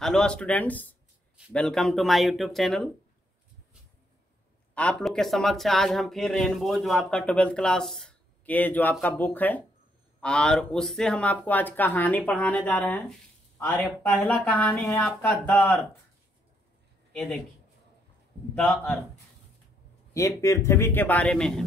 Hello students welcome to my YouTube channel आप लोग के समक्ष आज हम फिर रेनबो जो आपका ट्वेल्थ क्लास के जो आपका बुक है, और उससे हम आपको आज कहानी पढ़ाने जा रहे हैं। और ये पहला कहानी है आपका द अर्थ। ये देखिए, द अर्थ। ये पृथ्वी के बारे में है।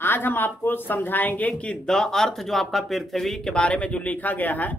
आज हम आपको समझाएँगे कि द अर्थ जो आपका पृथ्वी के बारे में जो लिखा गया है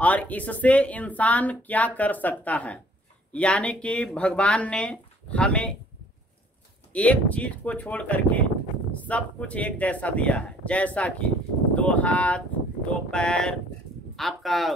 और इससे इंसान क्या कर सकता है? यानी कि भगवान ने हमें एक चीज़ को छोड़ करके सब कुछ एक जैसा दिया है। जैसा कि दो हाथ, दो पैर, आपका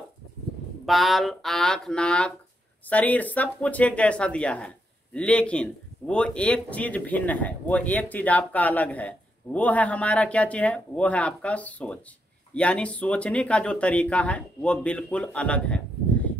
बाल, आँख, नाक, शरीर सब कुछ एक जैसा दिया है। लेकिन वो एक चीज़ भिन्न है, वो एक चीज़ आपका अलग है। वो है हमारा क्या चीज़ है? वो है आपका सोच। यानी सोचने का जो तरीका है, वो बिल्कुल अलग है।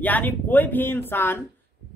यानी कोई भी इंसान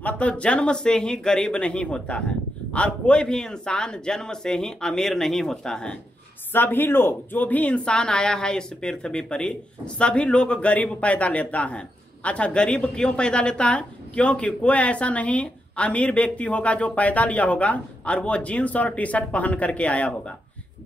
मतलब जन्म से ही गरीब नहीं होता है, और कोई भी इंसान जन्म से ही अमीर नहीं होता है। सभी लोग, जो भी इंसान आया है इस पृथ्वी पर, सभी लोग गरीब पैदा लेता है। अच्छा गरीब क्यों पैदा लेता है? क्योंकि कोई ऐसा नहीं, अमीर व्यक्ति होगा जो पैदा लिया होगा, और वो जीन्स और टी शर्ट पहन करके आया होगा।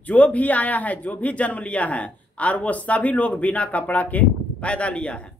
जो भी आया है, जो भी जन्म लिया है और वो सभी लोग बिना कपड़ा के पैदा लिया है।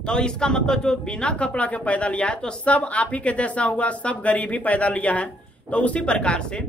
तो इसका मतलब जो बिना कपड़ा के पैदा लिया है तो सब आप ही के जैसा हुआ, सब गरीब ही पैदा लिया है। तो उसी प्रकार से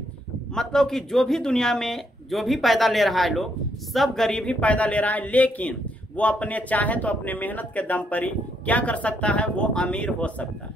मतलब कि जो भी दुनिया में जो भी पैदा ले रहा है लोग, सब गरीब ही पैदा ले रहा है, लेकिन वो अपने चाहे तो अपने मेहनत के दम पर ही क्या कर सकता है? वो अमीर हो सकता है।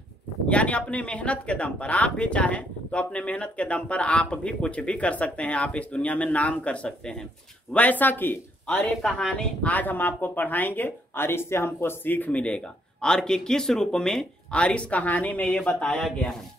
यानी अपने मेहनत के दम पर, आप भी चाहें तो अपने मेहनत के दम पर आप भी कुछ भी कर सकते हैं, आप इस दुनिया में नाम कर सकते हैं। वैसा कि और ये कहानी आज हम आपको पढ़ाएँगे और इससे हमको सीख मिलेगा। और कि किस रूप में और इस कहानी में ये बताया गया है।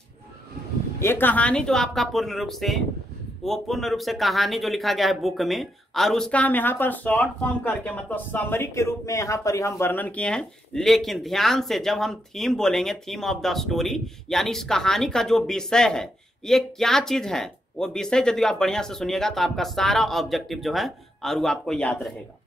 ये कहानी जो आपका पूर्ण रूप से, वो पूर्ण रूप से कहानी जो लिखा गया है बुक में, और उसका हम यहाँ पर शॉर्ट फॉर्म करके मतलब समरी के रूप में यहाँ पर हम वर्णन किए हैं। लेकिन ध्यान से जब हम थीम बोलेंगे, थीम ऑफ़ द स्टोरी, यानी इस कहानी का जो विषय है, ये क्या चीज़ है? वो विषय यदि आप बढ़िया से सुनिएगा तो आपका सारा ऑब्जेक्टिव जो है और वो आपको याद रहेगा।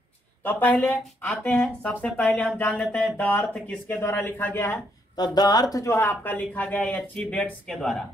तो पहले आते हैं, सबसे पहले हम जान लेते हैं द अर्थ किसके द्वारा लिखा गया है। तो द अर्थ जो है आपका लिखा गया है एच बेट्स के द्वारा।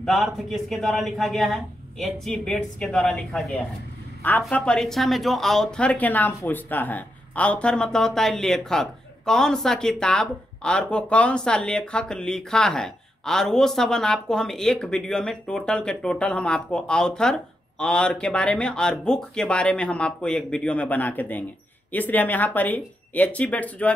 द अर्थ किसके द्वारा लिखा गया है? एच बेट्स के द्वारा लिखा गया है। आपका परीक्षा में जो ऑथर के नाम पूछता है ऑथर मतलब होता है लेखक। कौन सा किताब और को कौन सा लेखक लिखा है? और वो सबन आपको हम एक वीडियो में टोटल के टोटल हम आपको ऑथर और के बारे में और बुक के बारे में हम आपको एक वीडियो में बना के देंगे। इसलिए हम यहाँ पर ही एच बेट्स जो है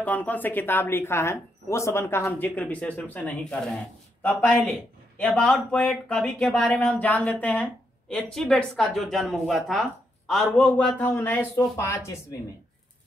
कौन कौन से किताब लिखा है, वो सबन का हम ज़िक्र विशेष रूप से नहीं कर रहे हैं। तो पहले अबाउट पोएट कवि के बारे में हम जान लेते हैं। एच बेट्स का जो जन्म हुआ था, और वो हुआ था 1905 ईस्वी में।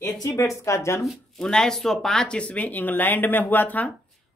एच बेट्स का जन्म 1905 ईस्वी इंग्लैंड में हुआ था,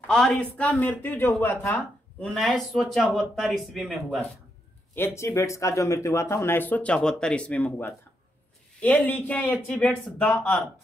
और इसका मृत्यु जो हुआ था, उन्नीस ईस्वी में हुआ था। एच बेट्स का जो मृत्यु हुआ था, उन्नीस ईस्वी में हुआ था। ये लिखे एच बेट्स द अर्थ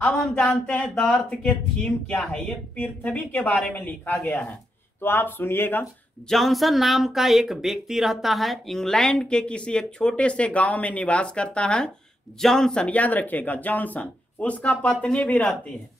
अब हम जानते हैं द अर्थ के थीम क्या है। ये पृथ्वी के बारे में लिखा गया है। तो आप सुनिएगा। जॉनसन नाम का एक व्यक्ति रहता है। इंग्लैंड के किसी एक छोटे से गाँव में निवास करता है। जॉनसन याद रखिएगा जॉनसन उसका पत्नी भी रहती है।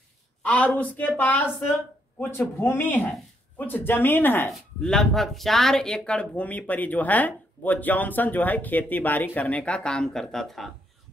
और उसके पास कुछ भूमि है, कुछ ज़मीन है। लगभग चार एकड़ भूमि पर जो है वो जॉनसन जो है खेती बाड़ी करने का काम करता था।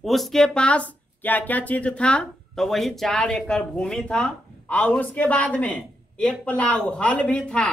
उसके पास क्या क्या चीज़ था? तो वही चार एकड़ भूमि था। और उसके बाद में एक पलाव हल भी था।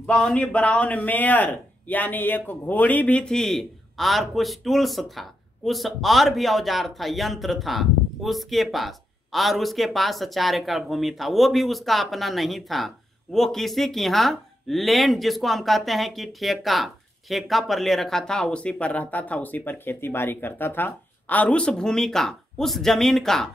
बौनी ब्राउन मेयर, यानी एक घोड़ी भी थी और कुछ टूल्स था। कुछ और भी औज़ार था, यंत्र था उसके पास। और उसके पास चार एकड़ भूमि था। वो भी उसका अपना नहीं था। वो किसी की यहाँ लैंड जिसको हम कहते हैं कि ठेका। ठेका पर ले रखा था, उसी पर रहता था, उसी पर खेती बाड़ी करता था। और उस भूमि का, उस ज़मीन का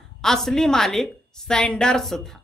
असली मालिक सैंडर्स था।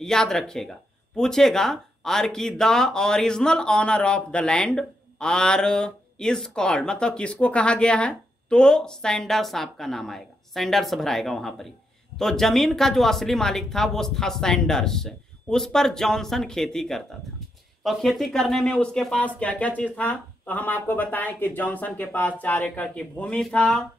याद रखिएगा, पूछेगा, आर की the original owner of the land, are is called? मतलब किसको कहा गया है? तो सैंडर्स आपका नाम आएगा, सैंडर्स भराएगा वहाँ पर ही। तो ज़मीन का जो असली मालिक था, वो था सैंडर्स। उस पर जॉनसन खेती करता था। तो खेती करने में उसके पास क्या क्या चीज़ था? तो हम आपको बताएँ कि जॉनसन के पास चार एकड़ की भूमि था।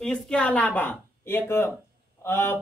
इसके अलावा एक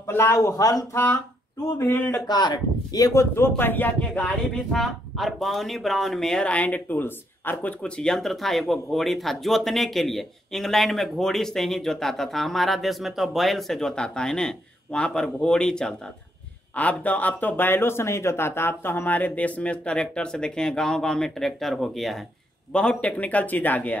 प्लाव हल था, टू व्हील्ड कार्ट एगो दो पहिया के गाड़ी भी था, और bonny brown mare and tools, और कुछ कुछ यंत्र था, एगो घोड़ी था, जोतने के लिए। इंग्लैंड में घोड़ी से ही जोताता था। हमारा देश में तो बैल से जोताता है ना, वहाँ पर घोड़ी चलता था। अब तो अब तो बैलों से नहीं जोताता, अब तो हमारे देश में ट्रैक्टर से देखें गाँव गाँव में ट्रैक्टर हो गया है। बहुत टेक्निकल चीज़ आ गया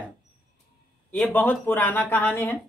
है। ये बहुत पुराना कहानी है।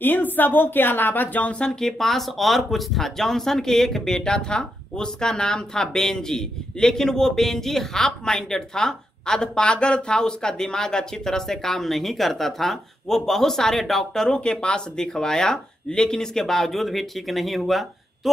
इन सबों के अलावा जॉनसन के पास और कुछ था। जॉनसन के एक बेटा था, उसका नाम था बेंजी। लेकिन वो बेंजी हाफ़ माइंडेड था अध पागल था, उसका दिमाग अच्छी तरह से काम नहीं करता था। वो बहुत सारे डॉक्टरों के पास दिखवाया, लेकिन इसके बावजूद भी ठीक नहीं हुआ। तो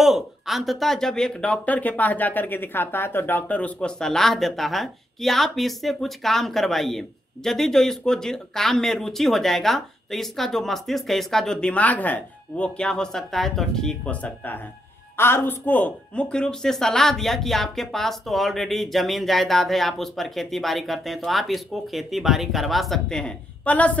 अंततः जब एक डॉक्टर के पास जाकर के दिखाता है तो डॉक्टर उसको सलाह देता है कि आप इससे कुछ काम करवाइए। यदि जो इसको काम में रुचि हो जाएगा तो इसका जो मस्तिष्क है, इसका जो दिमाग है, वो क्या हो सकता है? तो ठीक हो सकता है। और उसको मुख्य रूप से सलाह दिया कि आपके पास तो ऑलरेडी ज़मीन जायदाद है, आप उस पर खेती बाड़ी करते हैं तो आप इसको खेती बाड़ी करवा सकते हैं। प्लस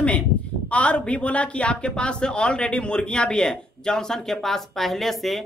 में और भी बोला कि आपके पास ऑलरेडी मुर्गियाँ भी है। जॉनसन के पास पहले से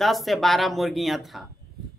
दस से बारह मुर्गियाँ था।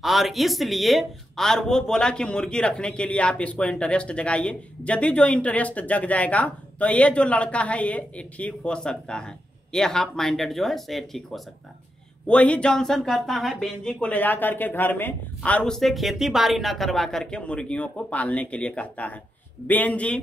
और इसलिए, और वो बोला कि मुर्गी रखने के लिए आप इसको इंटरेस्ट जगाइए। यदि जो इंटरेस्ट जग जाएगा तो ये जो लड़का है, ये ठीक हो सकता है। ये हाफ़ माइंडेड जो है से ठीक हो सकता है। वही जॉनसन करता है बेंजी को ले जा करके घर में, और उससे खेती बाड़ी ना करवा करके मुर्गियों को पालने के लिए कहता है। बेंजी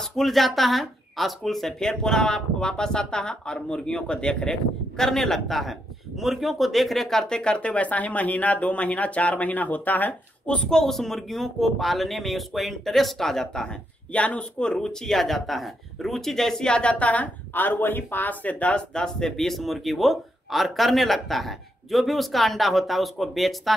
स्कूल जाता है स्कूल से फिर पुनः वापस आता है और मुर्गियों को देख रेख करने लगता है। मुर्गियों को देख रेख करते करते वैसा ही महीना, दो महीना, चार महीना होता है। उसको, उस मुर्गियों को पालने में उसको इंटरेस्ट आ जाता है। यानी उसको रुचि आ जाता है। रुचि जैसी आ जाता है और वही पाँच से दस दस से बीस मुर्गी वो और करने लगता है। जो भी उसका अंडा होता है, उसको बेचता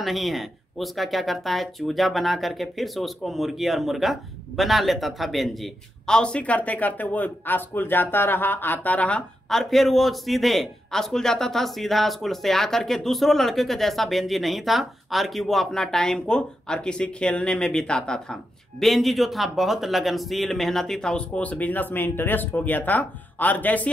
नहीं है। उसका क्या करता है? चूजा बना करके फिर से उसको मुर्गी और मुर्गा बना लेता था बेंजी और उसी करते करते वो स्कूल जाता रहा, आता रहा, और फिर वो सीधे स्कूल जाता था, सीधा स्कूल से आकर के दूसरों लड़के के जैसा बेंजी नहीं था, और कि वो अपना टाइम को और किसी खेलने में बिताता था। बेंजी जो था, बहुत लगनशील, मेहनती था, उसको उस बिज़नेस में इंटरेस्ट हो गया था, और जैसे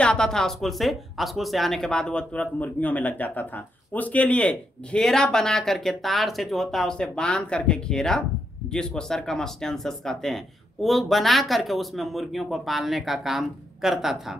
आता था स्कूल से स्कूल से आने के बाद वो तुरंत मुर्गियों में लग जाता था। उसके लिए घेरा बना करके, तार से जो होता है, उसे बाँध करके घेरा, जिसको सरकम कहते हैं। वो बना करके उसमें मुर्गियों को पालने का काम करता था।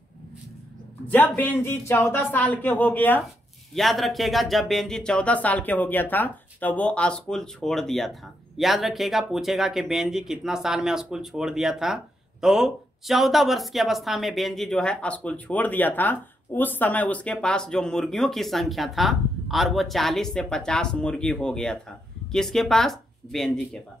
जब बेंजी चौदह साल के हो गया, याद रखिएगा, जब बेंजी चौदह साल के हो गया था तो वो स्कूल छोड़ दिया था। याद रखिएगा, पूछेगा कि बेंजी कितना साल में स्कूल छोड़ दिया था? तो चौदह वर्ष की अवस्था में बेंजी जो है स्कूल छोड़ दिया था। उस समय उसके पास जो मुर्गियों की संख्या था, और वो चालीस से पचास मुर्गी हो गया था। किसके पास? बेंजी के पास।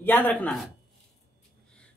याद रखना है।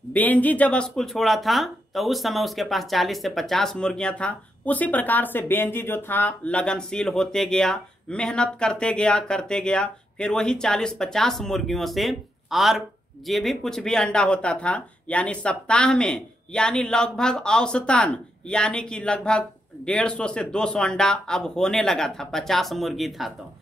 बेंजी जब स्कूल छोड़ा था तो उस समय उसके पास 40 से 50 मुर्गियाँ था। उसी प्रकार से बेंजी जो था, लगनशील होते गया, मेहनत करते गया करते गया। फिर वही 40-50 मुर्गियों से, और जे भी कुछ भी अंडा होता था, यानी सप्ताह में, यानी लगभग औसतन, यानी कि लगभग डेढ़ सौ से दो सौ अंडा अब होने लगा था, पचास मुर्गी था तो।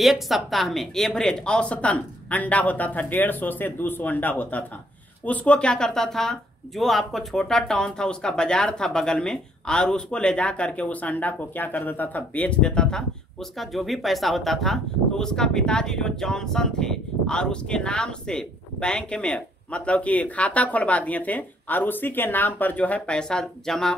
एक सप्ताह में एवरेज औसतन अंडा होता था, डेढ़ सौ से दो सौ अंडा होता था। उसको क्या करता था? जो आपको छोटा टाउन था, उसका बाज़ार था बगल में, और उसको ले जा करके उस अंडा को क्या कर देता था? बेच देता था। उसका जो भी पैसा होता था तो उसका पिताजी जो जॉनसन थे, और उसके नाम से बैंक में मतलब कि खाता खुलवा दिए थे, और उसी के नाम पर जो है पैसा जमा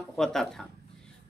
होता था।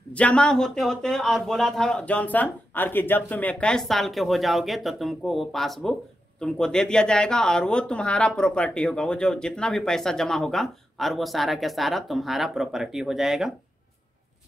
जमा होते होते और बोला था जॉनसन, और कि जब तुम इक्कीस साल के हो जाओगे तो तुमको वो पासबुक तुमको दे दिया जाएगा और वो तुम्हारा प्रॉपर्टी होगा। वो जो जितना भी पैसा जमा होगा, और वो सारा के सारा तुम्हारा प्रॉपर्टी हो जाएगा।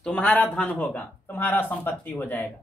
तुम्हारा धन होगा, तुम्हारा संपत्ति हो जाएगा।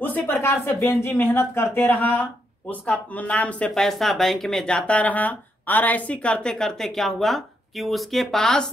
उसी प्रकार से बेंजी मेहनत करते रहा, उसका नाम से पैसा बैंक में जाता रहा, और ऐसी करते करते क्या हुआ कि उसके पास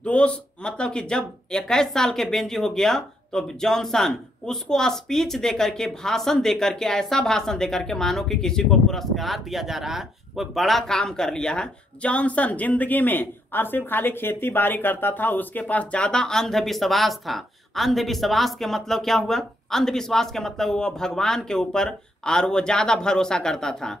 दो मतलब कि जब इक्कीस साल के बेंजी हो गया तो जॉनसन, उसको स्पीच देकर के भाषण दे करके, ऐसा भाषण देकर के मानो कि किसी को पुरस्कार दिया जा रहा है, कोई बड़ा काम कर लिया है। जॉनसन ज़िंदगी में, और सिर्फ़ खाली खेती बाड़ी करता था, उसके पास ज़्यादा अंधविश्वास था। अंधविश्वास के मतलब क्या हुआ? अंधविश्वास के मतलब वो भगवान के ऊपर, और वो ज़्यादा भरोसा करता था।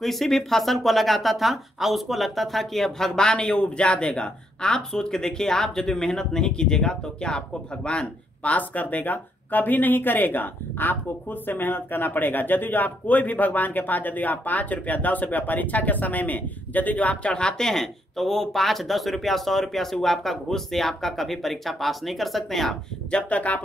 किसी भी फ़सल को लगाता था और उसको लगता था कि भगवान ये उपजा देगा। आप सोच के देखिए, आप यदि मेहनत नहीं कीजिएगा तो क्या आपको भगवान पास कर देगा? कभी नहीं करेगा। आपको खुद से मेहनत करना पड़ेगा। यदि जो आप कोई भी भगवान के पास, यदि आप पाँच रुपया, दस रुपया परीक्षा के समय में यदि जो आप चढ़ाते हैं तो वो पाँच, दस रुपया, सौ रुपया से वो आपका घूस से आपका कभी परीक्षा पास नहीं कर सकते हैं आप, जब तक आप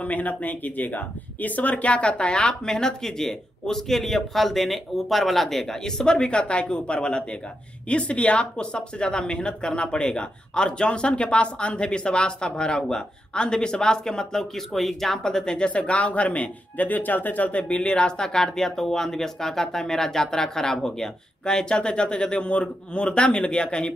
मेहनत नहीं कीजिएगा। ईश्वर क्या कहता है? आप मेहनत कीजिए। उसके लिए फल देने ऊपर वाला देगा ईश्वर भी कहता है कि ऊपर वाला देगा। इसलिए आपको सबसे ज़्यादा मेहनत करना पड़ेगा। और जॉनसन के पास अंधविश्वास था, भरा हुआ। अंधविश्वास के मतलब किसको एग्ज़ाम्पल देते हैं। जैसे गाँव घर में यदि चलते चलते बिल्ली रास्ता काट दिया तो वो अंधविश्वास कहता है, मेरा यात्रा खराब हो गया। कहीं चलते चलते यदि मुर्दा मिल गया कहीं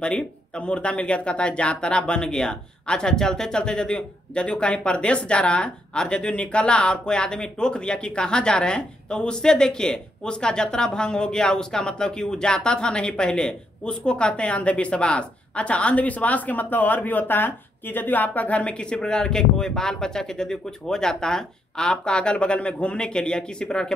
पर ही तो मुर्दा मिल गया तो कहता है, जातरा बन गया। अच्छा चलते चलते यदि यदि कहीं प्रदेश जा रहा है और यदि निकला और कोई आदमी टोक दिया कि कहाँ जा रहे हैं तो उससे देखिए, उसका जतरा भंग हो गया, उसका मतलब कि वो जाता था नहीं पहले, उसको कहते हैं अंधविश्वास। अच्छा अंधविश्वास के मतलब और भी होता है कि यदि आपका घर में किसी प्रकार के कोई बाल बच्चा के यदि कुछ हो जाता है, आपका अगल बगल में घूमने के लिए किसी प्रकार की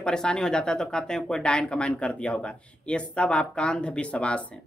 परेशानी हो जाता है तो कहते हैं कोई डायन कमाइन कर दिया होगा। ये सब आपका अंधविश्वास है।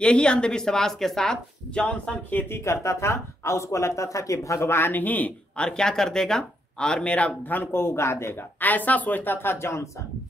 यही अंधविश्वास के साथ जॉनसन खेती करता था और उसको लगता था कि भगवान ही और क्या कर देगा? और मेरा धन को उगा देगा। ऐसा सोचता था जॉनसन।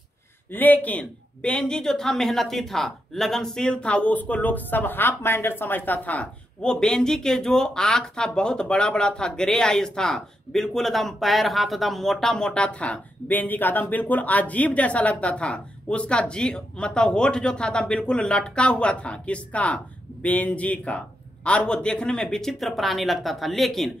लेकिन बेंजी जो था, मेहनती था, लगनशील था, वो उसको लोग सब हाफ़ माइंडेड समझता था वो बेंजी के जो आँख था, बहुत बड़ा बड़ा था ग्रे आइज़ था, बिल्कुल एकदम पैर हाथ एकदम मोटा मोटा था, बेंजी का एकदम बिल्कुल अजीब जैसा लगता था। उसका जी मतलब होठ जो था एकदम बिल्कुल लटका हुआ था, किसका? बेंजी का। और वो देखने में विचित्र प्राणी लगता था, लेकिन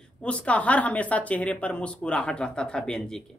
उसका हर हमेशा चेहरे पर मुस्कुराहट रहता था बेंजी के।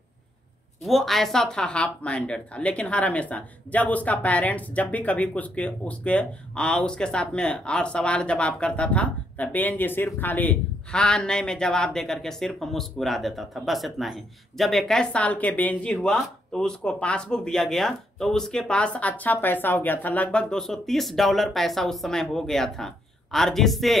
वो ऐसा था हाफ़ माइंडेड था। लेकिन हर हमेशा जब उसका पेरेंट्स जब भी कभी कुछ के उसके आ, उसके साथ में और सवाल जवाब करता था तो बेन जी सिर्फ़ खाली हाँ नहीं में जवाब दे करके सिर्फ़ मुस्कुरा देता था। बस इतना ही। जब इक्कीस साल के बेंजी हुआ तो उसको पासबुक दिया गया तो उसके पास अच्छा पैसा हो गया था। लगभग 230 डॉलर पैसा उस समय हो गया था। और जिससे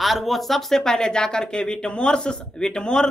और वो सबसे पहले जाकर के विटमोर विटमोर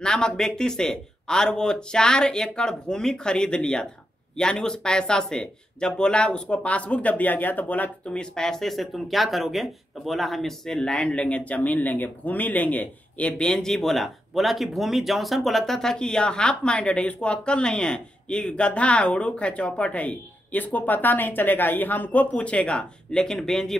नामक व्यक्ति से और वो चार एकड़ भूमि खरीद लिया था। यानी उस पैसा से। जब बोला, उसको पासबुक जब दिया गया तो बोला कि तुम इस पैसे से तुम क्या करोगे? तो बोला, हम इससे लैंड लेंगे, ज़मीन लेंगे, भूमि लेंगे। ये बेन जी बोला। बोला कि भूमि जॉनसन को लगता था कि यह हाफ़ माइंडेड है, इसको अक्कल नहीं है। ये गधा है, उड़ूक है, चौपट है इसको पता नहीं चलेगा, ये हमको पूछेगा। लेकिन बेंजी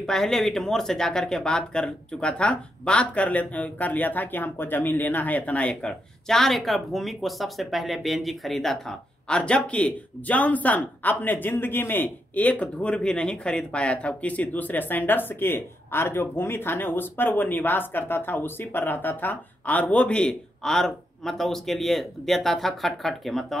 पहले विटमोर से जाकर के बात कर चुका था, बात कर ले, कर लिया था कि हमको ज़मीन लेना है इतना एकड़। चार एकड़ भूमि को सबसे पहले बेंजी खरीदा था। और जबकि जॉनसन अपने ज़िंदगी में एक धूर भी नहीं खरीद पाया था, किसी दूसरे सेंडर्स के, और जो भूमि था ना, उस पर वो निवास करता था, उसी पर रहता था, और वो भी, और मतलब उसके लिए देता था खट खट के मतलब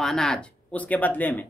अनाज, उसके बदले में।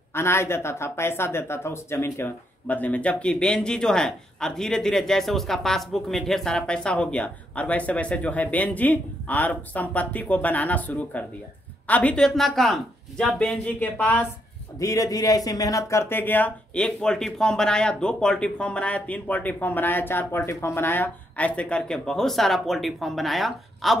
अनाज देता था, पैसा देता था उस ज़मीन के बदले में। जबकि बेनजी जो है, और धीरे धीरे जैसे उसका पासबुक में ढेर सारा पैसा हो गया, और वैसे वैसे जो है बेनजी और संपत्ति को बनाना शुरू कर दिया। अभी तो इतना काम, जब बेनजी के पास धीरे धीरे ऐसे मेहनत करते गया। एक पोल्ट्री फॉर्म बनाया, दो पोल्ट्री फॉर्म बनाया, तीन पोल्ट्री फॉर्म बनाया, चार पोल्ट्री फॉर्म बनाया, ऐसे करके बहुत सारा पोल्ट्री फॉर्म बनाया। अब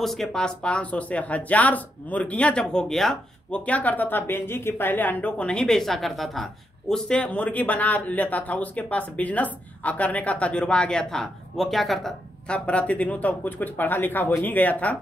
उसके पास 500 से हज़ार मुर्गियाँ जब हो गया, वो क्या करता था? बेंजी की पहले अंडों को नहीं बेचा करता था। उससे मुर्गी बना लेता था। उसके पास बिज़नेस करने का तजुर्बा आ गया था। वो क्या करता था? प्रतिदिनों तो कुछ कुछ पढ़ा लिखा हो ही गया था।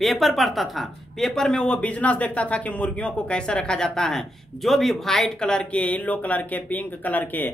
पेपर पढ़ता था। पेपर में वो बिज़नेस देखता था कि मुर्गियों को कैसे रखा जाता है। जो भी व्हाइट कलर के येलो कलर के पिंक कलर के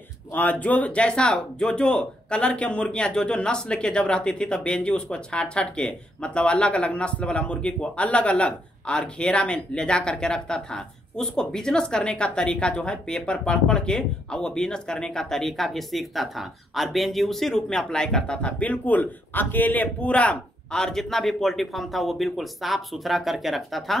जो जैसा, जो जो कलर के मुर्गियाँ, जो जो नस्ल के जब रहती थी तो बेंजी उसको छाट छाट के मतलब अलग अलग नस्ल वाला मुर्गी को अलग अलग और घेरा में ले जा करके रखता था। उसको बिज़नेस करने का तरीका जो है पेपर पढ़ पढ़ के और वो बिज़नेस करने का तरीका भी सीखता था। और बेंजी उसी रूप में अप्लाई करता था। बिल्कुल अकेले, पूरा और जितना भी पोल्ट्री फार्म था वो बिल्कुल साफ़ सुथरा करके रखता था,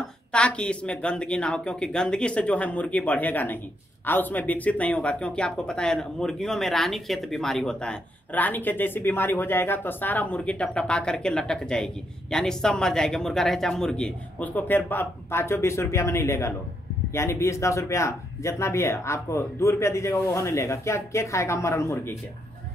ताकि इसमें गंदगी ना हो, क्योंकि गंदगी से जो है मुर्गी बढ़ेगा नहीं। और उसमें विकसित नहीं होगा, क्योंकि आपको पता है, मुर्गियों में रानी खेत बीमारी होता है। रानी खेत जैसी बीमारी हो जाएगा तो सारा मुर्गी टपटपा करके लटक जाएगी। यानी सब मर जाएगा, मुर्गा रहे चाहे मुर्गी, उसको फिर पाँचों बीस रुपया में नहीं लेगा लोग। यानी बीस दस रुपया जितना भी है, आपको दो रुपया दीजिएगा, वो होने लेगा। क्या क्या खाएगा मरल मुर्गी के?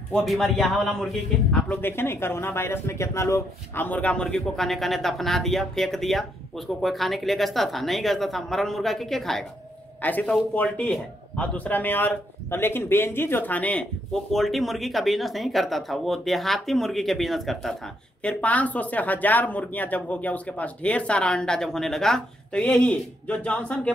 वो बीमारी यहाँ वाला मुर्गी के। आप लोग देखे नहीं, कोरोना वायरस में कितना लोग मुर्गा मुर्गी को कने कने दफना दिया, फेंक दिया, उसको कोई खाने के लिए गसता था? नहीं गसता था। मरल मुर्गा के क्या खाएगा? ऐसी तो वो पोल्ट्री है। और दूसरा में और तो लेकिन बेंजी जो था ने, वो पोल्ट्री मुर्गी का बिज़नेस नहीं करता था। वो देहाती मुर्गी के बिज़नेस करता था। फिर 500 से हज़ार मुर्गियाँ जब हो गया, उसके पास ढेर सारा अंडा जब होने लगा तो यही जो जॉनसन के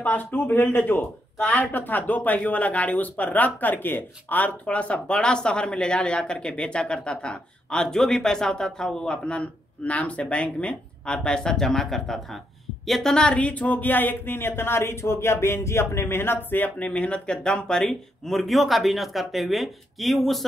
पास टू व्हील्ड जो कार्ट था, दो पहियों वाला गाड़ी, उस पर रख करके और थोड़ा सा बड़ा शहर में ले जा ले जा करके बेचा करता था। और जो भी पैसा होता था, वो अपना नाम से बैंक में और पैसा जमा करता था। इतना रीच हो गया एक दिन, इतना रिच हो गया बेंजी अपने मेहनत से, अपने मेहनत के दम पर ही मुर्गियों का बिज़नेस करते हुए कि उस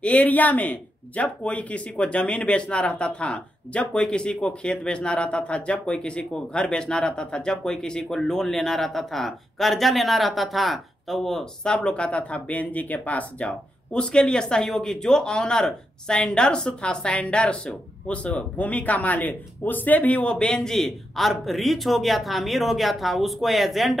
एरिया में जब कोई किसी को ज़मीन बेचना रहता था, जब कोई किसी को खेत बेचना रहता था, जब कोई किसी को घर बेचना रहता था, जब कोई किसी को लोन लेना रहता था, कर्जा लेना रहता था तो वो सब लोग कहता था बेंजी के पास जाओ। उसके लिए सहयोगी जो ऑनर सैंडर्स था सैंडर्स उस भूमि का मालिक, उससे भी वो बेंजी और रिच हो गया था, अमीर हो गया था, उसको एजेंट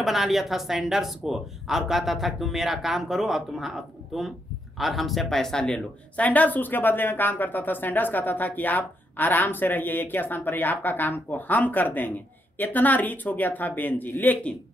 बना लिया था सैंडर्स को, और कहता था, तुम मेरा काम करो, और तुम तुम और हमसे पैसा ले लो। सैंडर्स उसके बदले में काम करता था। सैंडर्स कहता था कि आप आराम से रहिए, एक ही स्थान पर आपका काम को हम कर देंगे। इतना रीच हो गया था बेंजी लेकिन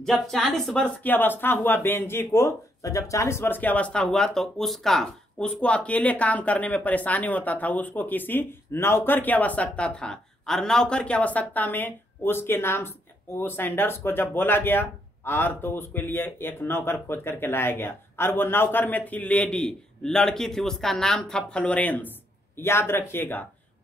जब 40 वर्ष की अवस्था हुआ बेनजी को तो जब 40 वर्ष की अवस्था हुआ तो उसका उसको अकेले काम करने में परेशानी होता था। उसको किसी नौकर की आवश्यकता था। और नौकर की आवश्यकता में उसके नाम, वो सैंडर्स को जब बोला गया और तो उसके लिए एक नौकर खोज करके लाया गया। और वो नौकर में थी लेडी। लड़की थी, उसका नाम था फ्लोरेंस। याद रखिएगा,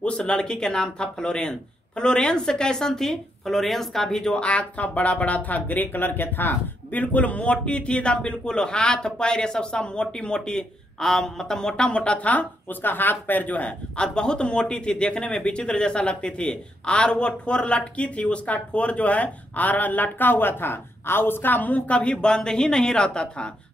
उस लड़की के नाम था फ्लोरेंस। फ्लोरेंस कैसन थी? फ्लोरेंस का भी जो आग था बड़ा बड़ा था, ग्रे कलर के था। बिल्कुल मोटी थी, एकदम बिल्कुल हाथ पैर ये सब सब मोटी मोटी आ, मतलब मोटा मोटा था उसका हाथ पैर जो है। और बहुत मोटी थी देखने में विचित्र जैसा लगती थी। और वो ठोर लटकी थी उसका ठोर जो है और लटका हुआ था। और उसका मुँह कभी बंद ही नहीं रहता था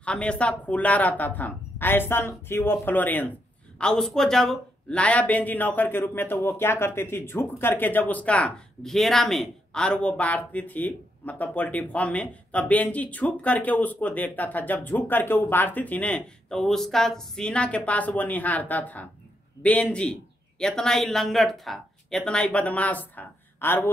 हमेशा खुला रहता था। ऐसा थी वो फ्लोरेंस। और उसको जब लाया बेंजी नौकर के रूप में तो वो क्या करती थी? झुक करके जब उसका घेरा में और वो बांटती थी मतलब पोल्ट्री फॉर्म में तो बेंजी छुप करके उसको देखता था। जब झुक करके वो बांटती थी ने तो उसका सीना के पास वो निहारता था। बेंजी इतना ही लंगट था, इतना ही बदमाश था, और वो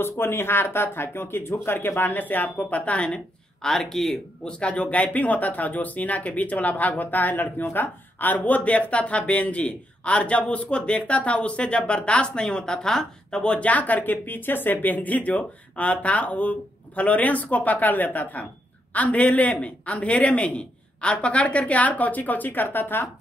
उसको निहारता था, क्योंकि झुक करके बांधने से आपको पता है ना और कि उसका जो गैपिंग होता था, जो सीना के बीच वाला भाग होता है लड़कियों का, और वो देखता था बेंजी। और जब उसको देखता था, उससे जब बर्दाश्त नहीं होता था, तब वो जा करके पीछे से बेंजी जो था, वो फ्लोरेंस को पकड़ लेता था। अंधेरे में अंधेरे में ही। और पकड़ करके यार कौची कौची करता था।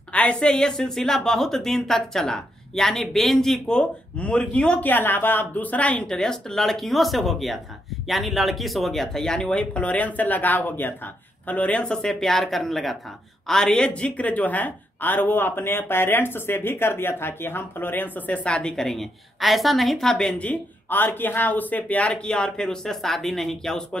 ऐसे ये सिलसिला बहुत दिन तक चला। यानी बेंजी को मुर्गियों के अलावा अब दूसरा इंटरेस्ट लड़कियों से हो गया था। यानी लड़की से हो गया था। यानी वही फ्लोरेंस से लगाव हो गया था। फ्लोरेंस से प्यार करने लगा था। और ये ज़िक्र जो है, और वो अपने पेरेंट्स से भी कर दिया था कि हम फ्लोरेंस से शादी करेंगे। ऐसा नहीं था बेंजी, और कि हाँ उससे प्यार किया और फिर उससे शादी नहीं किया, उसको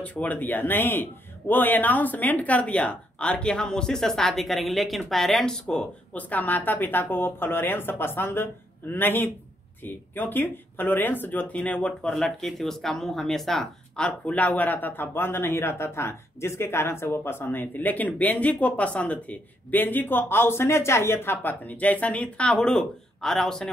छोड़ दिया। नहीं वो अनाउंसमेंट कर दिया। और कि हम उसी से शादी करेंगे, लेकिन पेरेंट्स को, उसका माता पिता को वो फ्लोरेंस पसंद नहीं थी। क्योंकि फ्लोरेंस जो थी ने, वो ठोर लटकी थी, उसका मुँह हमेशा और खुला हुआ रहता था, बंद नहीं रहता था, जिसके कारण से वो पसंद नहीं थी। लेकिन बेंजी को पसंद थी। बेंजी को औसने चाहिए था पत्नी। जैसा नहीं था हुड़ुक और औसने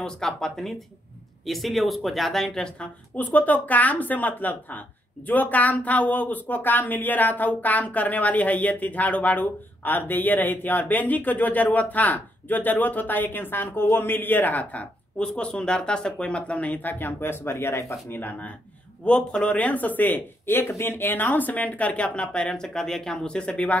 उसका पत्नी थी। इसीलिए उसको ज़्यादा इंटरेस्ट था। उसको तो काम से मतलब था। जो काम था वो, उसको काम मिल रहा था, वो काम करने वाली है ये थी झाड़ू बाड़ू, और दे रही थी। और बेंजी को जो ज़रूरत था, जो ज़रूरत होता है एक इंसान को, वो मिल रहा था। उसको सुंदरता से कोई मतलब नहीं था कि हमको ऐश्वर्या राय पत्नी लाना है। वो फ्लोरेंस से एक दिन अनाउंसमेंट करके अपना पेरेंट्स से कर दिया कि हम उसी से विवाह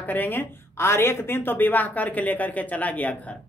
करेंगे, और एक दिन तो विवाह करके लेकर के चला गया घर।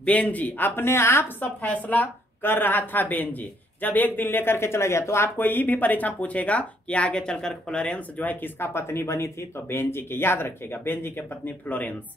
बेंजी अपने आप सब फैसला कर रहा था बेंजी जब एक दिन लेकर के चला गया तो आपको ये भी परीक्षा पूछेगा कि आगे चलकर फ्लोरेंस जो है किसका पत्नी बनी थी तो बेंजी के, याद रखिएगा बेंजी के पत्नी फ्लोरेंस।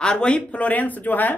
और वही फ्लोरेंस जो है,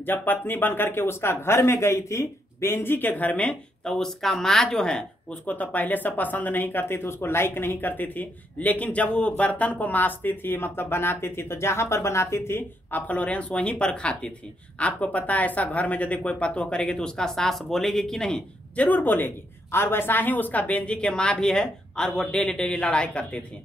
जब पत्नी बनकर के उसका घर में गई थी बेंजी के घर में तो उसका माँ जो है, उसको तो पहले से पसंद नहीं करती थी, उसको लाइक नहीं करती थी। लेकिन जब वो बर्तन को मासती थी मतलब बनाती थी तो जहाँ पर बनाती थी, अब फ्लोरेंस वहीं पर खाती थी। आपको पता है, ऐसा घर में यदि कोई पतो करेगी तो उसका सास बोलेगी कि नहीं? ज़रूर बोलेगी। और वैसा ही उसका बेंजी के माँ भी है, और वो डेली डेली लड़ाई करती थी।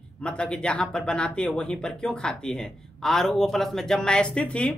मतलब कि जहाँ पर बनाती है, वहीं पर क्यों खाती है? और वो प्लस में जब मैस्ती थी,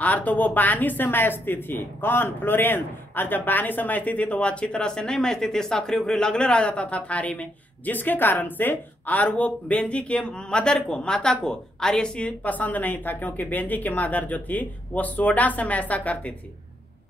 और तो वो बानी से मैचती थी, कौन? फ्लोरेंस। और जब बानी से मैचती थी तो वो अच्छी तरह से नहीं मैचती थी, सखरी उखरी लगले रह जाता था थारी में, जिसके कारण से और वो बेंजी के मदर को, माता को और ये चीज़ पसंद नहीं था, क्योंकि बेंजी की मदर जो थी, वो सोडा से मैसा करती थी।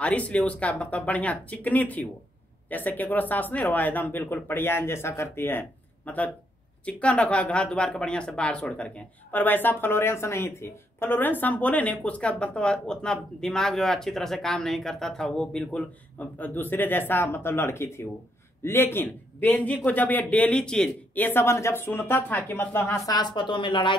और इसलिए उसका मतलब बढ़िया चिकनी थी वो। जैसे केकरो सास नहीं रहा, एकदम बिल्कुल पड़ियान जैसा करती है। मतलब चिकन रखा घर द्वार के बढ़िया से बाहर छोड़ करके। पर वैसा फ्लोरेंस नहीं थी। फ्लोरेंस हम बोले नहीं, उसका मतलब उतना दिमाग जो है अच्छी तरह से काम नहीं करता था, वो बिल्कुल दूसरे जैसा मतलब लड़की थी वो। लेकिन बेंजी को जब ये डेली चीज़, ये सब जब सुनता था कि मतलब हाँ सास पतों में लड़ाई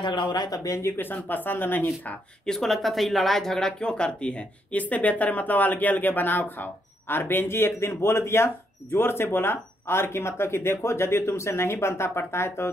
झगड़ा हो रहा है तो बेंजी को इसन पसंद नहीं था। इसको लगता था, ये लड़ाई झगड़ा क्यों करती है? इससे बेहतर मतलब अलगे अलगे बनाओ खाओ और बेंजी एक दिन बोल दिया, ज़ोर से बोला और कि मतलब कि देखो, यदि तुमसे नहीं बनता पड़ता है तो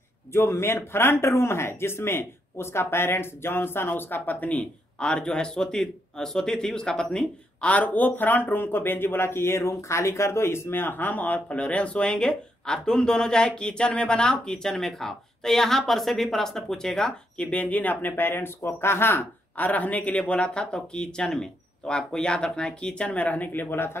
जो मेन फ्रंट रूम है, जिसमें उसका पेरेंट्स जॉनसन और उसका पत्नी और जो है, सोती सोती थी, उसका पत्नी और वो फ्रंट रूम को बेंजी बोला कि ये रूम खाली कर दो, इसमें हम और फ्लोरेंस सोएँगे और तुम दोनों जो है किचन में बनाओ किचन में खाओ। तो यहाँ पर से भी प्रश्न पूछेगा कि बेंजी ने अपने पेरेंट्स को कहाँ रहने के लिए बोला था तो किचन में। तो आपको याद रखना है, किचन में रहने के लिए बोला था,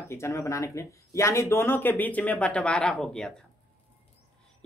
किचन में बनाने के लिए। यानी दोनों के बीच में बंटवारा हो गया था।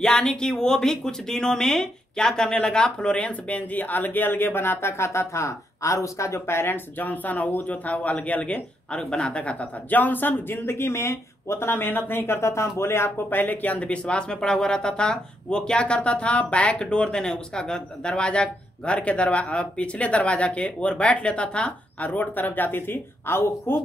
यानी कि वो भी कुछ दिनों में क्या करने लगा, फ्लोरेंस बेंजी अलगे अलगे बनाता खाता था। और उसका जो पेरेंट्स जॉनसन वो जो था वो अलगे अलगे और बनाता खाता था। जॉनसन ज़िंदगी में उतना मेहनत नहीं करता था। बोले आपको पहले कि अंधविश्वास में पड़ा हुआ रहता था। वो क्या करता था? बैक डोर देने उसका दरवाज़ा घर के दरवा पिछले दरवाज़ा के ओर बैठ लेता था और रोड तरफ़ जाती थी। और वो खूब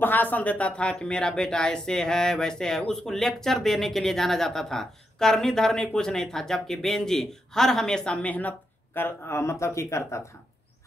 भाषण देता था कि मेरा बेटा ऐसे है वैसे है। उसको लेक्चर देने के लिए जाना जाता था। करनी धरनी कुछ नहीं था जबकि बेंजी हर हमेशा मेहनत कर आ, मतलब की करता था।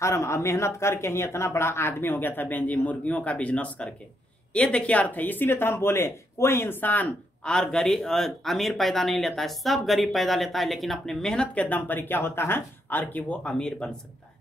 हर मेहनत करके ही इतना बड़ा आदमी हो गया था बेंजी मुर्गियों का बिज़नेस करके। ये देखिए अर्थ है, इसीलिए तो हम बोले, कोई इंसान और गरीब अमीर पैदा नहीं लेता है, सब गरीब पैदा लेता है, लेकिन अपने मेहनत के दम पर क्या होता है? और कि वो अमीर बन सकता है।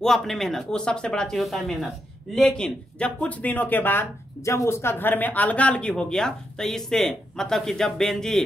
वो अपने मेहनत, वो सबसे बड़ा चीज़ होता है मेहनत। लेकिन जब कुछ दिनों के बाद, जब उसका घर में अलगा अलगी हो गया तो इससे मतलब कि जब बेंजी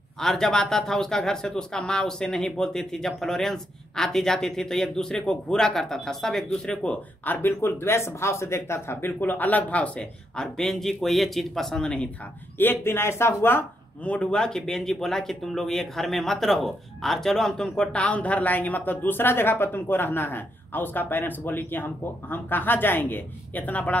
और जब आता था उसका घर से तो उसका माँ उससे नहीं बोलती थी। जब फ्लोरेंस आती जाती थी तो एक दूसरे को घूरा करता था, सब एक दूसरे को, और बिल्कुल द्वेष भाव से देखता था, बिल्कुल अलग भाव से। और बेंजी को ये चीज़ पसंद नहीं था। एक दिन ऐसा हुआ, मूड हुआ कि बेंजी बोला कि तुम लोग ये घर में मत रहो, और चलो हम तुमको टाउन धर लाएँगे मतलब दूसरा जगह पर तुमको रहना है। और उसका पेरेंट्स बोली कि हमको, हम कहाँ जाएँगे? इतना बड़ा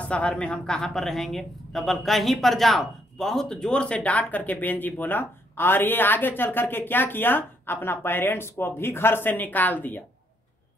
शहर में हम कहाँ पर रहेंगे? तो बल, कहीं पर जाओ। बहुत ज़ोर से डांट करके बेंजी बोला और ये आगे चल करके क्या किया? अपना पेरेंट्स को भी घर से निकाल दिया।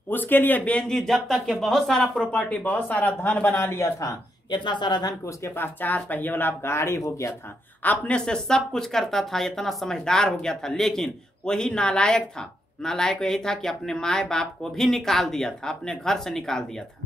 उसके लिए बेनजी, जब तक के बहुत सारा प्रॉपर्टी बहुत सारा धन बना लिया था, इतना सारा धन कि उसके पास चार पहिए वाला गाड़ी हो गया था। अपने से सब कुछ करता था, इतना समझदार हो गया था, लेकिन वही नालायक था। नालायक यही था कि अपने माए बाप को भी निकाल दिया था, अपने घर से निकाल दिया था।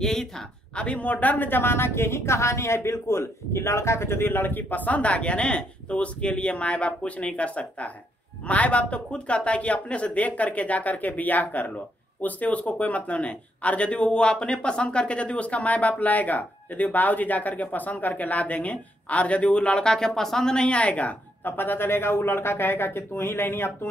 यही था। अभी मॉडर्न जमाना की ही कहानी है बिल्कुल, कि लड़का को यदि लड़की पसंद आ गया ना तो उसके लिए माए बाप कुछ नहीं कर सकता है। माए बाप तो खुद कहता है कि अपने से देख करके, जा करके ब्याह कर लो। उससे उसको कोई मतलब नहीं। और यदि वो अपने पसंद करके यदि उसका माए बाप लाएगा यदि बाबू जी जाकर के पसंद करके ला देंगे, और यदि वो लड़का के पसंद नहीं आएगा तो पता चलेगा वो लड़का कहेगा कि तू ही लेनी, अब तू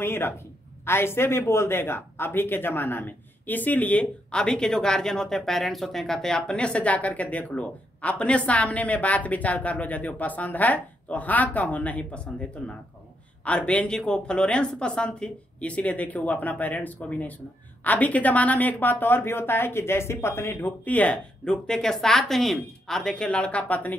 ही रखी। ऐसे भी बोल देगा अभी के जमाना में। इसीलिए अभी के जो गार्जियन होते हैं पेरेंट्स होते हैं, कहते हैं, अपने से जाकर के देख लो, अपने सामने में बात विचार कर लो, यदि वो पसंद है तो हाँ कहो, नहीं पसंद है तो ना कहो। और बेनजी को फ्लोरेंस पसंद थी, इसीलिए देखिए वो अपना पेरेंट्स को भी नहीं सुना। अभी के जमाना में एक बात और भी होता है कि जैसी पत्नी ढुकती है ढुकते के साथ ही, और देखिए लड़का पत्नी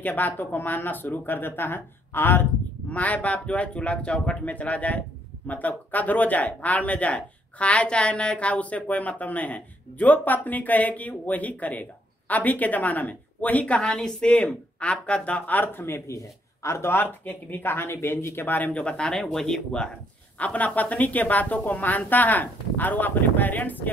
के बातों को मानना शुरू कर देता है, और माए बाप जो है चूल्हा चौकट में चला जाए मतलब कधरो जाए, भाड़ में जाए खाए चाहे न खाए, उससे कोई मतलब नहीं है। जो पत्नी कहेगी वही करेगा। अभी के जमाना में वही कहानी सेम आपका द अर्थ में भी है। और द अर्थ के भी कहानी बेंजी के बारे में जो बता रहे हैं, वही हुआ है। अपना पत्नी के बातों को मानता है और वो अपने पेरेंट्स के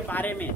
बारे में,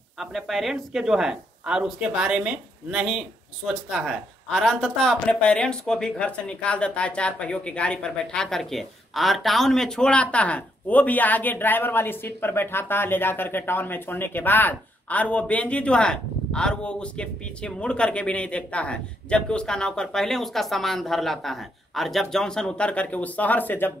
अपने पेरेंट्स के जो है और उसके बारे में नहीं सोचता है। और अंततः अपने पेरेंट्स को भी घर से निकाल देता है चार पहियों की गाड़ी पर बैठा करके। और टाउन में छोड़ आता है, वो भी आगे ड्राइवर वाली सीट पर बैठाता है, ले जा करके टाउन में छोड़ने के बाद। और वो बेंजी जो है, और वो उसके पीछे मुड़ करके भी नहीं देखता है, जबकि उसका नौकर पहले उसका सामान धर लाता है। और जब जॉनसन उतर करके उस शहर से जब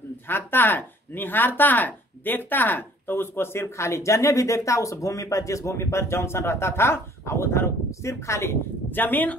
झांकता है, निहारता है, देखता है तो उसको सिर्फ़ खाली जन्य भी देखता, उस भूमि पर, जिस भूमि पर जॉनसन रहता था और उधर सिर्फ़ खाली ज़मीन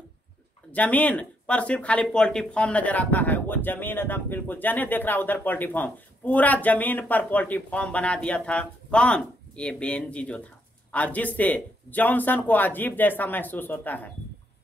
ज़मीन पर सिर्फ़ खाली पोल्ट्री फार्म नज़र आता है। वो ज़मीन एकदम बिल्कुल जने देख रहा, उधर पोल्ट्री फार्म। पूरा ज़मीन पर पोल्ट्री फार्म बना दिया था। कौन? ये बेनजी जो था। और जिससे जॉनसन को अजीब जैसा महसूस होता है।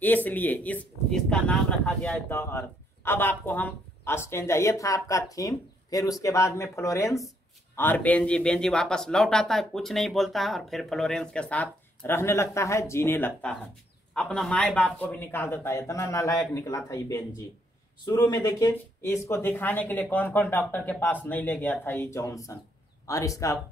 इसलिए इस, इसका नाम रखा गया है द अर्थ। अब आपको हम अस्टेंजा ये था आपका थीम। फिर उसके बाद में फ्लोरेंस और बेंजी बेंजी वापस लौट आता है, कुछ नहीं बोलता है और फिर फ्लोरेंस के साथ रहने लगता है, जीने लगता है। अपना माए बाप को भी निकाल देता है, इतना नालायक निकला था ये बेंजी। शुरू में देखिए, इसको दिखाने के लिए कौन कौन डॉक्टर के पास नहीं ले गया था ये जॉनसन, और इसका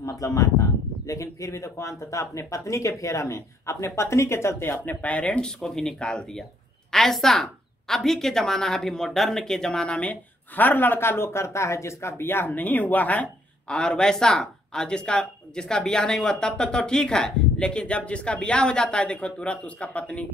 मतलब माता लेकिन फिर भी देखो, अंततः अपने पत्नी के फेरा में, अपने पत्नी के चलते अपने पेरेंट्स को भी निकाल दिया। ऐसा अभी के जमाना है अभी मॉडर्न के जमाना में हर लड़का लोग करता है जिसका ब्याह नहीं हुआ है और वैसा, और जिसका जिसका ब्याह नहीं हुआ तब तक तो ठीक है, लेकिन जब जिसका ब्याह हो जाता है, देखो तुरंत उसका पत्नी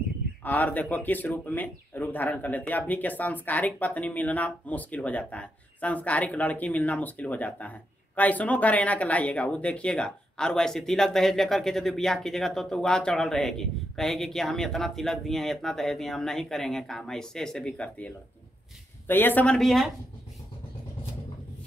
और देखो किस रूप में रूप धारण कर लेती है। अभी के संस्कारिक पत्नी मिलना मुश्किल हो जाता है, संस्कारिक लड़की मिलना मुश्किल हो जाता है। कैसनो घरेना के लाइएगा, वो देखिएगा, और वैसे तिलक दहेज लेकर के यदि ब्याह कीजिएगा तो तो वह चढ़ल रहेगी, कहेगी कि हम इतना तिलक दिए हैं, इतना दहेज दिए हम नहीं करेंगे काम, ऐसे ऐसे भी करती है लड़की। तो ये समझ भी है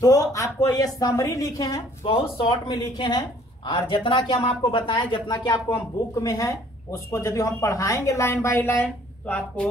तो आपको ये समरी लिखे हैं, बहुत शॉर्ट में लिखे हैं, और जितना कि हम आपको बताएँ, जितना कि आपको हम बुक में है, उसको यदि हम पढ़ाएँगे लाइन बाय लाइन तो आपको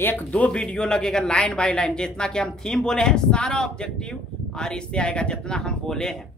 एक दो वीडियो लगेगा लाइन बाय लाइन जितना कि हम थीम बोले हैं, सारा ऑब्जेक्टिव और इससे आएगा जितना हम बोले हैं।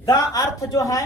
द अर्थ जो है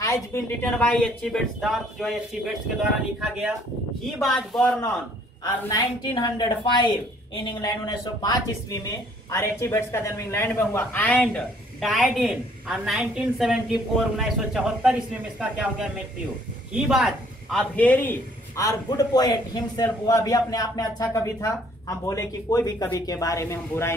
has been written by H the earth जो है एच के द्वारा लिखा गया। ही वाज बोर्न ऑन और 1905 इन इंग्लैंड उन्नीस सौ पाँच ईस्वी में और एच बेट्स का जन्म इंग्लैंड में हुआ। एंड डाइड इन और 1974 उन्नीस सौ चौहत्तर ईस्वी में इसका क्या हो गया? मृत्यु। ही बात अ वेरी और गुड पोएट हिमसेल्फ वह भी अपने आप में अच्छा कवि था। हम बोले कि कोई भी कवि के बारे में हम बुराई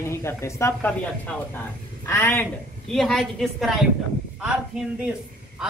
नहीं करते, सब कवि अच्छा होता है। And he has described earth in this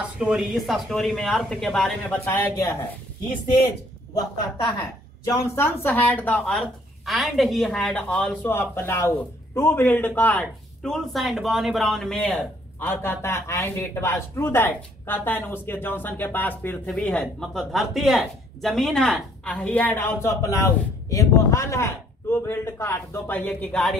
story इस स्टोरी में अर्थ के बारे में बताया गया है। ही सेज वह कहता है Johnson had the earth and he had also a plough two wheeled cart tools and bonny brown mare और कहता है and it was true that कहता है ना उसके जॉनसन के पास पृथ्वी है मतलब धरती है, ज़मीन है ही हैड आल्सो प्लाउ एक हल है टू व्हील्ड कार्ट दो पहिए की गाड़ी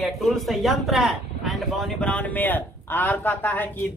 है टूल्स यंत्र है एंड बॉनी ब्राउन मेयर और कहता है कि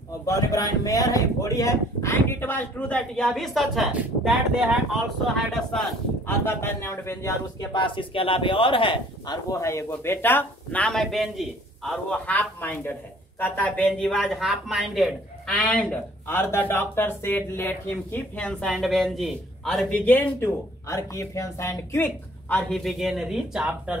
बॉनी ब्राउन मेयर है, घोड़ी है and it was true that यह भी सच है that they had also had a son और है नेम्ड बेंजी और उसके पास इसके अलावा और है, और वो है एगो बेटा, नाम है बेंजी और वो हाफ़ माइंडेड है। कहता है Benjy was half minded and और the doctor said let him keep hens and Benjy और बिगेन टू और कीप हेंस एंड क्विक और he began rich after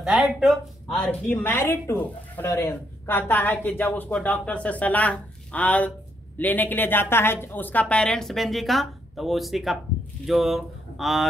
that और ही मैरिड टू फ्लोरेंस कहता है कि जब उसको डॉक्टर से सलाह लेने के लिए जाता है उसका पेरेंट्स बेंजी का तो वो उसी का जो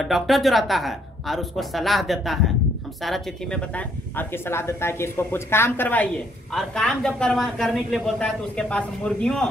डॉक्टर जो रहता है, और उसको सलाह देता है। हम सारा चिट्ठी में बताएँ आपकी सलाह देता है कि इसको कुछ काम करवाइए। और काम जब करवा, करने के लिए बोलता है तो उसके पास मुर्गियों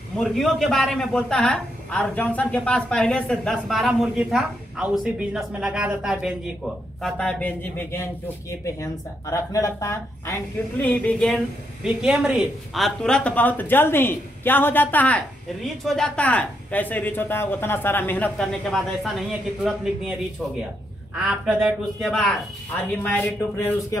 मुर्गियों के बारे में बोलता है, और जॉनसन के पास पहले से दस बारह मुर्गी था। और उसी बिज़नेस में लगा देता है बेंजी को। कहता है, Benjy began to keep hens रखने लगता है and quickly he began became rich और तुरंत बहुत जल्द ही क्या हो जाता है? रिच हो जाता है। कैसे रिच होता है? उतना सारा मेहनत करने के बाद ऐसा नहीं है कि तुरंत लिख दिए रिच हो गया. आफ्टर दैट उसके बाद, और ही मैरिड टू उसके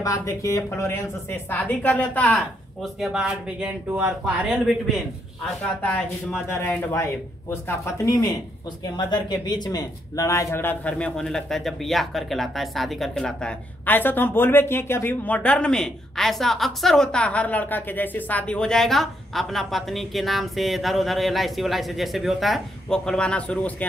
बाद देखिए फ्लोरेंस से शादी कर लेता है। उसके बाद began to are quarrel between और है हिज मदर एंड वाइफ उसका पत्नी में, उसके मदर के बीच में लड़ाई झगड़ा घर में होने लगता है, जब ब्याह करके लाता है, शादी करके लाता है। ऐसा तो हम बोलवे किए कि अभी मॉडर्न में ऐसा अक्सर होता है, हर लड़का के जैसी शादी हो जाएगा, अपना पत्नी के नाम से इधर उधर एल आई जैसे भी होता है, वो खुलवाना शुरू, उसके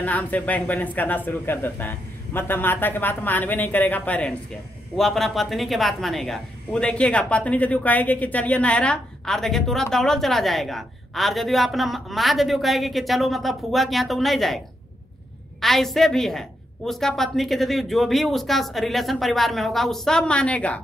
नाम से बैंक बैलेंस करना शुरू कर देता है। मतलब माता के बात मानवे नहीं करेगा पेरेंट्स के। वो अपना पत्नी के बात मानेगा। वो देखिएगा, पत्नी यदि कहेगी कि चलिए नहरा, और देखिए तुरंत दौड़ल चला जाएगा। और यदि अपना माँ यदि कहेगी कि चलो मतलब फुआ के यहाँ तो नहीं जाएगा। ऐसे भी है। उसका पत्नी के यदि जो भी उसका रिलेशन परिवार में होगा, वो सब मानेगा।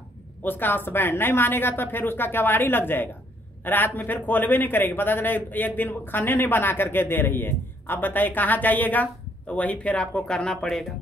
उसका हस्बैंड नहीं मानेगा तो फिर उसका कवाड़ी लग जाएगा। रात में फिर खोलवे नहीं करेगी। पता चले एक दिन खाने नहीं बना करके दे रही है। अब बताइए कहाँ जाइएगा? तो वही फिर आपको करना पड़ेगा।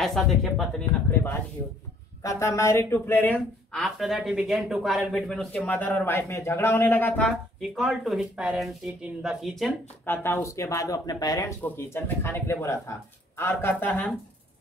ऐसा देखिए पत्नी नखड़ेबाज भी होती कहता married to Florence after that he began to quarrel between उसके मदर और वाइफ में झगड़ा होने लगा था। He call to his parents it in the kitchen कहता उसके बाद वो अपने पेरेंट्स को किचन में खाने के लिए बोला था। और कहता है,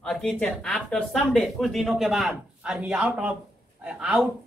और किचन आफ्टर सम डे कुछ दिनों के बाद, और he out of out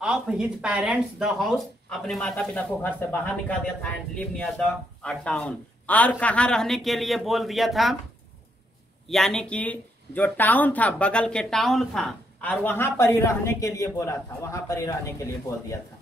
of his parents the house अपने माता पिता को घर से बाहर निकाल दिया था and live near the town और कहाँ रहने के लिए बोल दिया था? यानी कि जो टाउन था, बगल के टाउन था और वहाँ पर ही रहने के लिए बोला था वहाँ पर ही रहने के लिए बोल दिया था।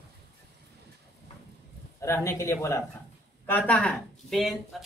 रहने के लिए बोला था। कहता है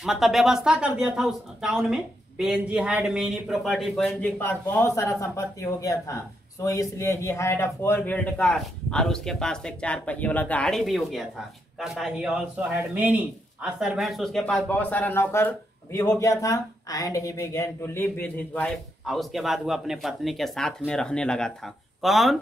मतलब व्यवस्था कर दिया था उस टाउन में Benjy had many property Benjy के पास बहुत सारा संपत्ति हो गया था सो so, इसलिए he had a four wheeled car और उसके पास एक चार पहिए वाला गाड़ी भी हो गया था। कहता he also had many servants उसके पास बहुत सारा नौकर भी हो गया था and he began to live with his wife और उसके बाद वो अपने पत्नी के साथ में रहने लगा था। कौन?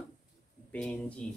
बेंजी।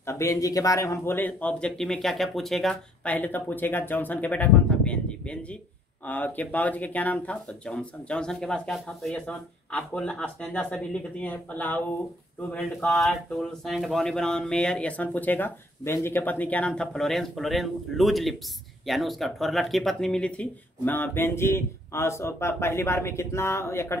तब बेंजी के बारे में हम बोले ऑब्जेक्टिव में क्या क्या पूछेगा? पहले तो पूछेगा, जॉनसन के बेटा कौन था? बेंजी। बेंजी के बाबू के क्या नाम था? तो जॉनसन। जॉनसन के पास क्या था? तो ये सन, आपको स्टेंजा से भी लिख दिए हैं, plough two wheeled car tools and bonny brown mare, ये सन पूछेगा। बेंजी के पत्नी क्या नाम था? फ्लोरेंस। Florence, loose lips. यानी उसका ठोरलट की पत्नी मिली थी। बेंजी पहली बार में कितना एकड़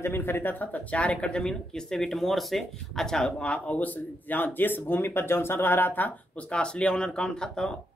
ज़मीन खरीदा था तो चार एकड़ ज़मीन, किससे विटमोर से। अच्छा उस जिस भूमि पर जॉनसन रह रहा था, उसका असली ऑनर कौन था? तो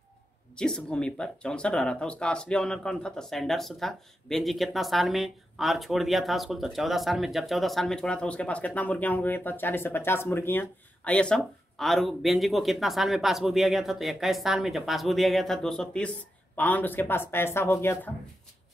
जिस भूमि पर जॉनसन रह रहा था, उसका असली ऑनर कौन था? तो सैंडर्स था। बेंजी कितना साल में और छोड़ दिया था स्कूल? तो चौदह साल में, जब चौदह साल में छोड़ा था, उसके पास कितना मुर्गियाँ हो गई तो चालीस से पचास मुर्गियाँ। ये सब, और बेंजी को कितना साल में पासबुक दिया गया था? तो इक्कीस साल में जब पासबुक दिया गया था, दो सौ तीस पाउंड उसके पास पैसा हो गया था।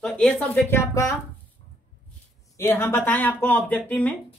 तो ये सब देखिए आपका, ये हम बताएँ आपको ऑब्जेक्टिव में।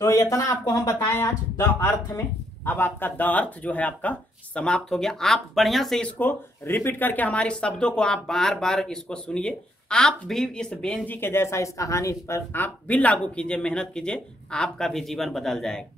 तो इतना आपको हम बताएँ आज द अर्थ में। अब आपका द अर्थ जो है आपका समाप्त हो गया। आप बढ़िया से इसको रिपीट करके हमारे शब्दों को आप बार बार इसको सुनिए। आप भी इस बेंजी के जैसा इस कहानी पर आप भी लागू कीजिए, मेहनत कीजिए, आपका भी जीवन बदल जाएगा।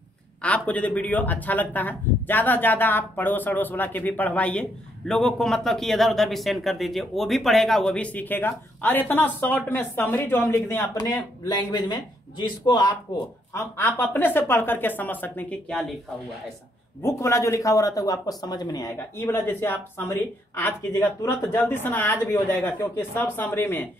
आपको यदि वीडियो अच्छा लगता है, ज़्यादा से ज़्यादा आप पड़ोस अड़ोस वाला के भी पढ़वाइए। लोगों को मतलब कि इधर उधर भी सेंड कर दीजिए। वो भी पढ़ेगा, वो भी सीखेगा। और इतना शॉर्ट में समरी जो हम लिख दें अपने लैंग्वेज में, जिसको आपको हम, आप अपने से पढ़ करके समझ सकते हैं कि क्या लिखा हुआ है ऐसा। बुक वाला जो लिखा हुआ रहता है, वो आपको समझ में नहीं आएगा। ई वाला जैसे आप समरी आज कीजिएगा, तुरंत जल्दी से ना आज भी हो जाएगा, क्योंकि सब समरी में,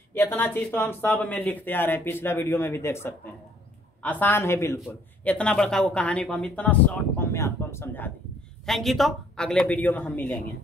इतना चीज़ तो हम सब में लिखते आ रहे हैं। पिछला वीडियो में भी देख सकते हैं। आसान है बिल्कुल। इतना बड़का वो कहानी को हम इतना शॉर्ट फॉर्म में आपको हम समझा दें। थैंक यू तो अगले वीडियो में हम मिलेंगे।